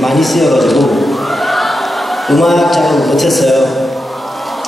많이 쓰여가지고 음악 작업을 못했어요.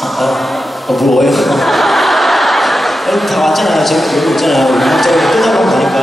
어, 어 무거워요. 여기 다 왔잖아요. 지금 여기 있잖아요. 음악 작업을 끝나고 가니까.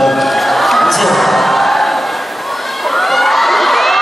아무튼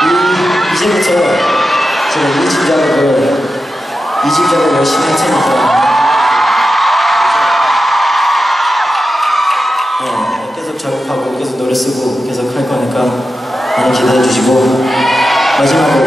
이, 이제부터 제가 1집 작업을 2집 작업을 열심히 할 테니까 네, 계속 작업하고 계속 노래 쓰고 계속 할 거니까 기대해 주시고 마지막 곡이에요.